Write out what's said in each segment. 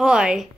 Hi.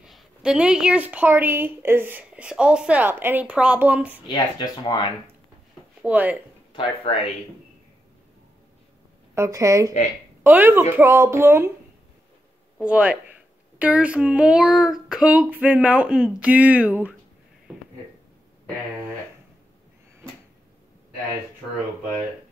The New Year's party is, all set up. Any problems? Yes, just one. What? Toy Freddy. Okay. Hey, I have a problem. What? There's more Coke than Mountain Dew. uh, that is true, but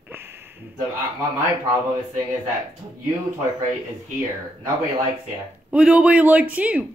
the, uh, my, my problem is thing is that you, Toy Freddy, is here. Nobody likes you. Well, nobody likes you.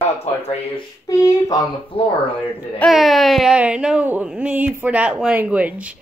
Oh, Toy Freddy, you beep on the floor earlier today. Hey, hey, no need for that language.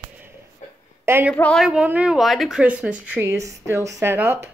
And you're probably wondering why the Christmas tree is still set up.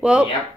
Well, yep.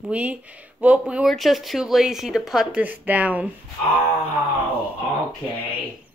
we well we were just too lazy to put this down. Oh, okay.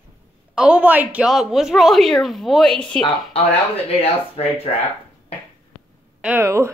Oh my God, what's wrong with your voice? Oh, oh, that was it. Made out spray trap. oh,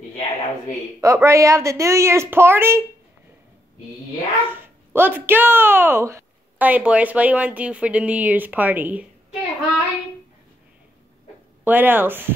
Yeah, that was me. but right, you have the New Year's party. Yeah. Let's go! Alright, Boris, what do you want to do for the New Year's party? Get high. What else?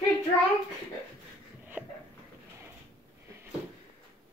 Get drunk.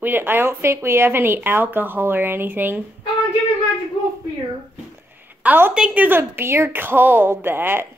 We I don't think we have any alcohol or anything. Come on, give me Magic Wolf beer. I don't think there's a beer called that.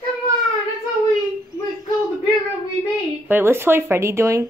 Come on, that's how we we call the beer we made. Wait, what's Toy Freddy doing?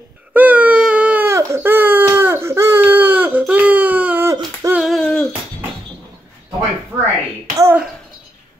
Toy Freddy. Uh,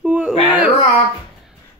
Batter up.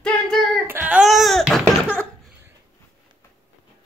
Dun, dun. uh,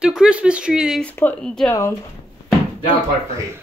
the Christmas tree he's putting down. Down, Toy Freddy.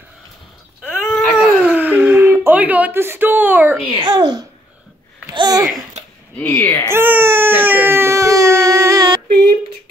I got the store. Yeah. Uh, uh, Yeah.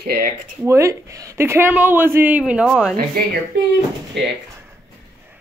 Beeped, kicked. What? The camera wasn't even on. And get your beep kicked.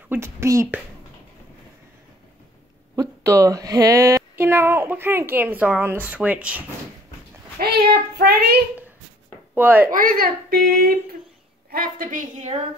Which beep? What the heck? You know, what kind of games are on the Switch? Hey, uh, Freddy. What? Why does that beep have to be here?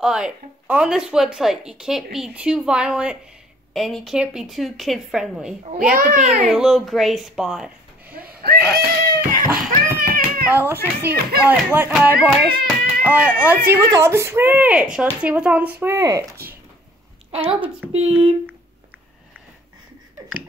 Alright, on this website, you can't be too violent and you can't be too kid friendly. We have to be in a little gray spot. Uh, let's just see. Uh, what, uh, boys? Uh, let's see what's on the Switch. Let's see what's on the Switch. I hope it's beep.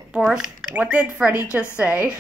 Boris, what did Freddy just say?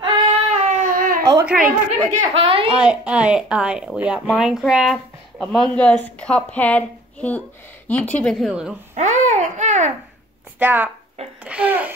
Ah, Oh, what kind We're of- gonna get high. I, I, I, we got Minecraft, Among Us, Cuphead, YouTube, and Hulu. Ah, ah. Stop.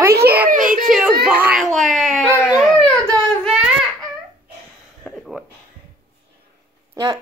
We can't be too violent. Mario does that. Yeah.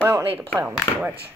We don't need to play on the Switch.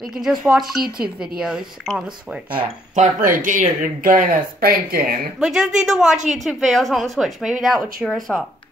We can just watch YouTube videos on the Switch. Ah, Toy Freddy, get your, your gun a spanking. We just need to watch YouTube videos on the Switch. Maybe that would cheer us up.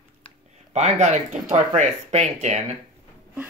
But I'm gonna give Toy Freddy a spanking.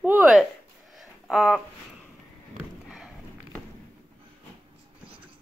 What? Uh.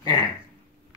I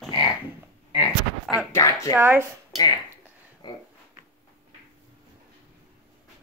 Uh, gotcha. guys. Ah.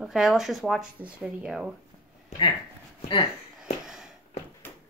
Okay, let's just watch this video. Ah.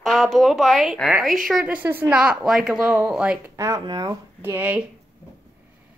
Uh, Blow Bite, are you sure this is not like a little, like, I don't know, gay?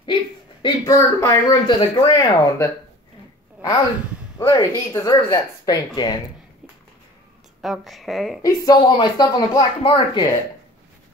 He he burned my room to the ground. I was literally he deserves that spanking. Okay. He sold all my stuff on the black market.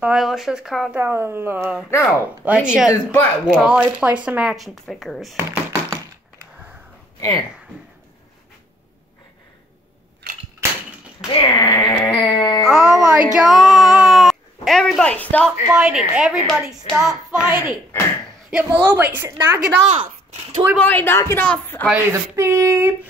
Alright, let's just calm down and, uh, No, Let's just his butt whooped. probably play some action figures. Oh my god! Everybody stop fighting! Everybody stop fighting! Yeah, Blow Bite, knock it off! Toy Boy, knock it off! Play the beep.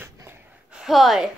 Hi.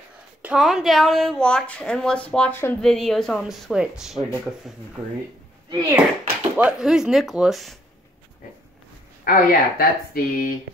Calm down and watch, and let's watch some videos on the Switch. Wait, Nicholas, this is great. Yeah. What? Who's Nicholas? Oh yeah, that's the.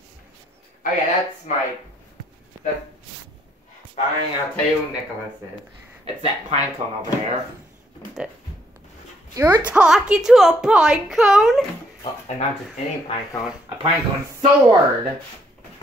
Oh yeah, that's my. That's. Fine, I'll tell you who Nicholas is. It's that pine cone over there. You're talking to a pine cone? Oh, and not just any pine cone, a pine cone sword.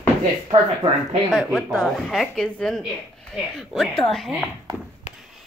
It's perfect for impaling Wait, what people. the heck is in? Yeah, yeah, What yeah, the heck? yeah.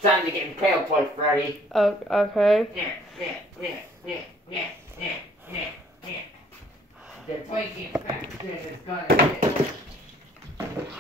Time to get impaled, Toy Freddy. Oh, okay. Yeah, yeah, yeah, yeah, yeah, yeah, yeah, yeah. The toy gets back to his gun.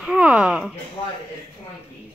Huh. Your blood is Twinkies.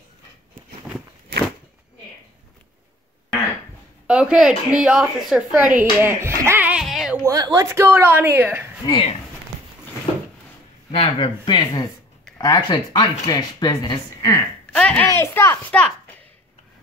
Okay, it's me, Officer Freddy. Hey, what, what's going on here? Yeah. None of your business. Actually, it's unfinished business. Hey, hey, stop, stop.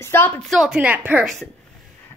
Stop insulting that person.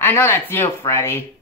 I know that's you, Freddy.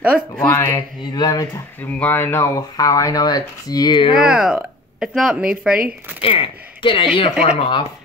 Those, Why? You let me. T- you want to know how I know that's you? No, it's not me, Freddy. Yeah, Get that uniform off.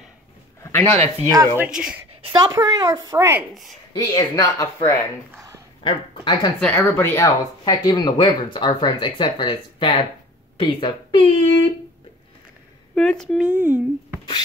I know that's you. Uh, but stop hurting our friends. He is not a friend. I, I consider everybody else, heck, even the wyverns, are friends, except for this fat piece of beep. That's mean.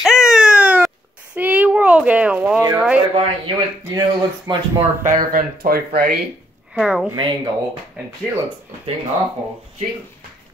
Ew. See, we're all getting along, you know, right? Toy Bonnie, you, know- you know who looks much more better than Toy Freddy? How? Mangle. And she looks dang awful. She,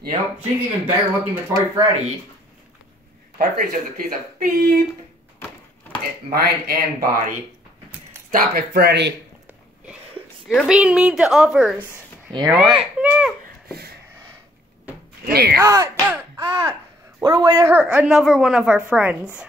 you know, she's even better looking than Toy Freddy. Toy Freddy's just a piece of beep. Mind and body. Stop it, Freddy. You're being mean to others. You know what? Yeah. Ah, ah, ah. What a way to hurt another one of our friends.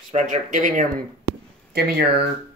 Spencer, give me your, give me your.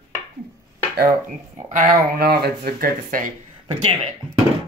Oh, I don't know if it's good to say, but give it.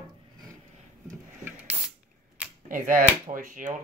Is that a toy shield?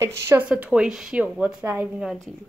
It's just a toy shield. What's that even gonna do?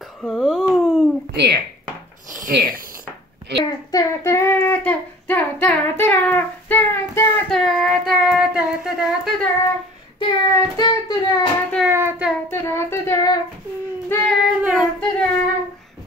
Coke. Yeah. Yeah.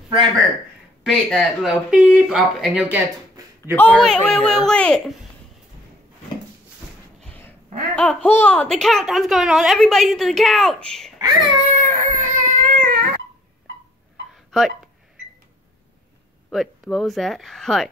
Forever beat that little beep up and you'll get Oh wait, wait, wait, wait. Uh, hold on. The countdown's going on. Everybody to the couch. Hi. What? What was that? Hi.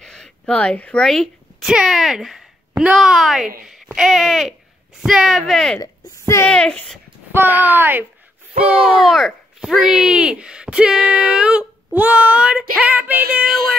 Hi. Ready? Ten, nine, eight, seven, six, five, four, three, two, one. Happy New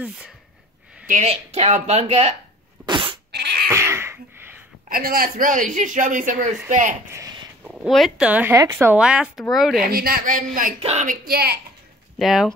Year's! Get it, cowabunga? I'm the last rodent. You should show me some respect. What the heck's the last rodent? Have you not read my comic yet? No.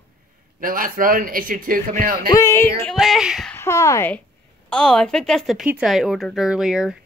The last rodent issue two coming out next Wait, year. wait, hi. Oh, I think that's the pizza I ordered earlier.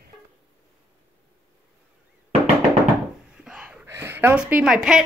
That must be my pet.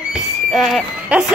Uh, that's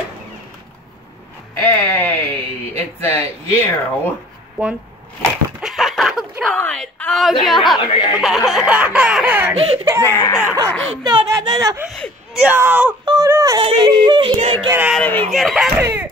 Hey, it's a you. one. Oh God! Oh God! no, no, no, no! No! Oh no! Get out of me! Get out of here!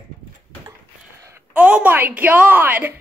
Oh my God!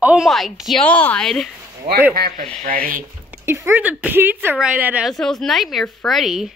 Oh my God! What Wait. happened, Freddy? He threw the pizza right at us. It was Nightmare Freddy.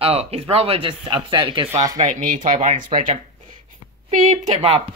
Oh, he's probably just upset because last night me, Toy Bonnie, and Spreadjump beeped him up.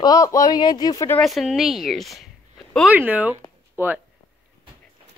Well, what are we gonna do for the rest of the New Year's? Oh, I know. What?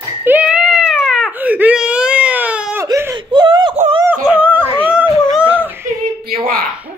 Yeah! Yeah! Woo, woo, Toy Freddy, I'm woo, gonna beep you up. woo.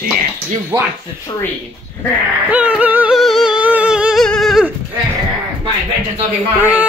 Yeah, you watch the tree. My vengeance will be mine.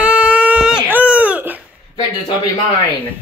Vengeance will be mine.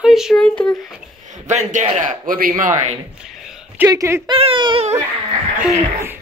Hi, Shredder. Vendetta will be mine. JK.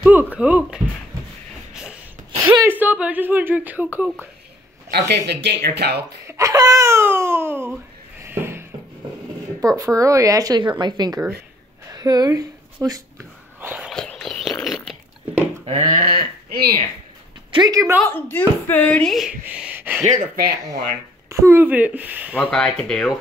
Ooh, Coke. Hey, stop it. I just want to drink Coke. Coke. Okay, forget your coke. Ow! But for real, you actually hurt my finger. Okay. Let's Uh, yeah. drink your Mountain Dew, fatty. You're the fat one. Prove it. Look what I can do.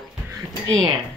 Yeah.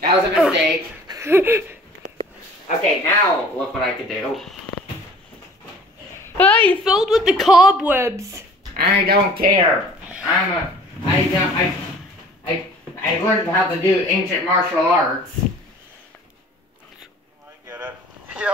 That was a oh. mistake. Okay, now look what I can do. Hey, you filled with the cobwebs. I don't care. I'm a. I don't. I. I. I learned how to do ancient martial arts. I get it. Yeah,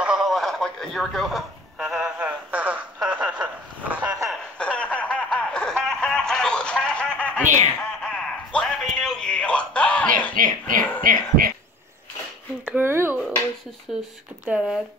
like a year ago. Yeah. What? Happy New Year. What? Ah! Okay, let's just uh, skip that ad.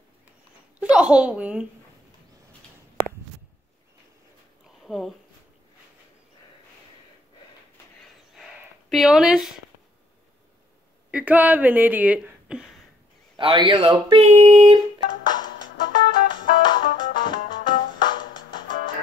It's not Halloween. Oh. Be honest, you're kind of an idiot. Oh, you little beep.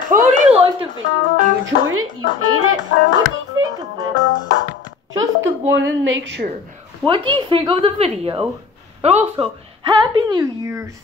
How do you like the video? You enjoyed it? You hate it? What do you think of it? Just want to make sure. What do you think of the video? And also, Happy New Year's.